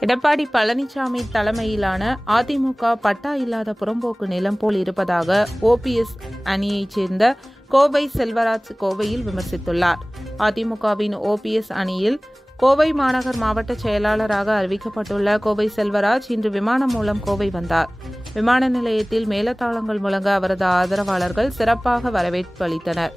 எடப்பாடி பழனிசாமி தலைமையிலான அதிமுக பட்டா இல்லாத புறம்போக்கு நிலம் போல் இருப்பதாக ஓபிஎஸ் அணியைச் சேர்ந்த கோவை செல்வராஜ் கோவையில் விமர்சித்துள்ளார். அதிமுகவின் ஓபிஎஸ் அணியில் கோவை மாநகர் மாவட்ட செயலாளராக அறிவிக்கப்பட்டுள்ள கோவை செல்வராஜ் இன்று விமானம் மூலம் கோவை வந்தார். விமான நிலையத்தில் மேலத்தாளங்கள் முழங்க அவரது ஆதரவாளர்கள் சிறப்பாக வரவேற்பு அளித்தனர்.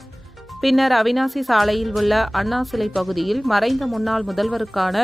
பின்னர் அவினாசி சாலையில் உள்ள அண்ணா சிலை பகுதியில் மறைந்த முன்னாள் முதல்வருக்கான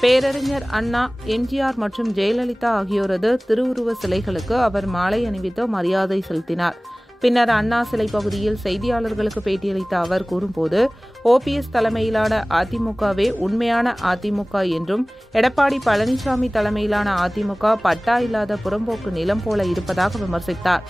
பேரறிஞர் அண்ணா எம்ஜிஆர் மற்றும் ஜெயலலிதா ஆகியோரது திருவுருவ சிலைகளுக்கு அவர் மாலை அணிவித்து மரியாதை செலுத்தினார். பின்னர் அண்ணா சிலை பகுதியில் செய்தியாளர்களுக்கு பேட்டியளித்த அவர் கூறும்போது ஓபிஎஸ் தலைமையிலான அதிமுகவே உண்மையான அதிமுக என்றும் எடப்பாடி பழனிசாமி தலைமையிலான அதிமுக பட்டா இல்லாத புறம்போக்கு நிலம் போல இருப்பதாக விமர்சித்தார்.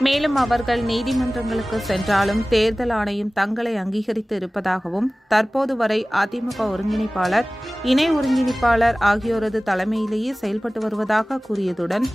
மேலும் அவர்கள் நீதிமன்றங்களுக்கு சென்றாலும் தேர்தல் ஆணையம் தங்களை அங்கீகரித்து இருப்பதாகவும் தற்போது வரை அதிமுக ஒருங்கிணைப்பாளர் இணை ஒருங்கிணைப்பாளர் ஆகியோரது தலைமையிலேயே செயல்பட்டு வருவதாக கூறியதுடன்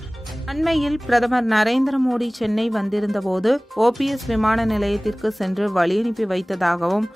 அண்மையில் பிரதமர் நரேந்திர மோடி சென்னை வந்திருந்தபோது ஓபிஎஸ் விமான நிலையத்திற்கு சென்று வழியனுப்பி வைத்ததாகவும்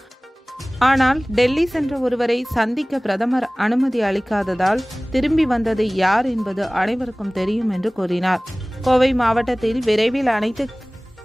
ஆனால் டெல்லி சென்ற ஒருவரை சந்திக்க பிரதமர் அனுமதி அளிக்காததால் திரும்பி வந்தது யார் என்பது அனைவருக்கும் தெரியும் என்று கூறினார். கோவை மாவட்டத்தில் விரைவில் அனைத்து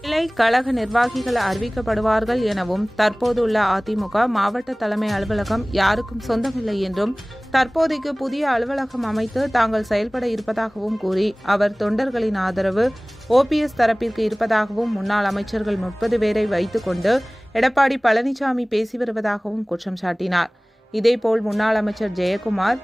கிளை கழக நிர்வாகிகள் அறிவிக்கப்படுவார்கள் எனவும் தற்போதுள்ள அதிமுக மாவட்ட தலைமை அலுவலகம் யாருக்கும் சொந்தமில்லை என்றும் தற்போதைக்கு புதிய அலுவலகம் அமைத்து தாங்கள் செயல்பட இருப்பதாகவும் கூறி அவர் தொண்டர்களின் ஆதரவு ஓபிஎஸ் தரப்பிற்கு இருப்பதாகவும் முன்னாள் அமைச்சர்கள் முப்பது பேரை வைத்துக்கொண்டு எடப்பாடி பழனிசாமி பேசி வருவதாகவும் குற்றம் சாட்டினார். இதேபோல் முன்னாள் அமைச்சர் ஜெயக்குமார்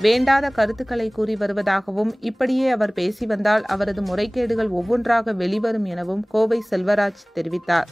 வேண்டாத கருத்துக்களை கூறி வருவதாகவும் இப்படியே அவர் பேசி வந்தால் அவரது முறைகேடுகள் ஒவ்வொன்றாக வெளிவரும் எனவும் கோவை செல்வராஜ் தெரிவித்தார்.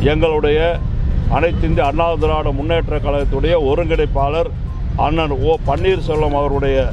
எங்களுடைய அனைத்து இந்திய அண்ணா திராவிட முன்னேற்ற கழகத்துடைய ஒருங்கிணைப்பாளர் அண்ணன் ஓ பன்னீர்செல்வம் அவருடைய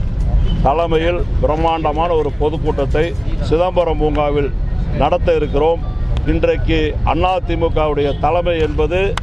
தலைமையில் பிரம்மாண்டமான ஒரு பொதுக்கூட்டத்தை சிதம்பரம் பூங்காவில் நடத்த இருக்கிறோம். இன்றைக்கு அதிமுகவுடைய தலைமை என்பது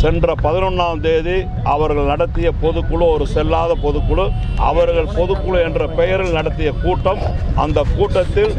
சென்ற பதினொன்றாம் தேதி அவர்கள் நடத்திய பொதுக்குழு ஒரு செல்லாத பொதுக்குழு. அவர்கள் பொதுக்குழு என்ற பெயரில் நடத்திய கூட்டம். அந்த கூட்டத்தில்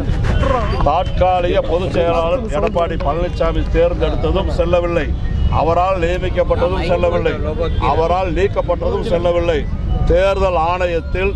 தற்காலிக பொதுச் செயலாளர் எடப்பாடி பழனிசாமி தேர்ந்தெடுத்ததும் செல்லவில்லை. அவரால் நியமிக்கப்பட்டதும் செல்லவில்லை. அவரால் நீக்கப்பட்டதும் செல்லவில்லை. தேர்தல் ஆணையத்தில்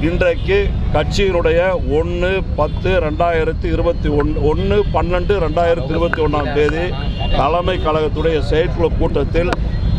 இன்றைக்கு கட்சியினுடைய ஒன்று பத்து ரெண்டாயிரத்தி இருபத்தி ஒன் ஒன்று பன்னெண்டு ரெண்டாயிரத்தி இருபத்தி ஒன்றாம் தேதி தலைமை கழகத்துடைய செயற்குழு கூட்டத்தில்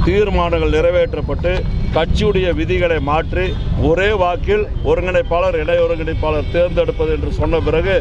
தீர்மானங்கள் நிறைவேற்றப்பட்டு கட்சியுடைய விதிகளை மாற்றி ஒரே வாக்கில் ஒருங்கிணைப்பாளர் இணை ஒருங்கிணைப்பாளர் தேர்ந்தெடுப்பது என்று சொன்ன பிறகு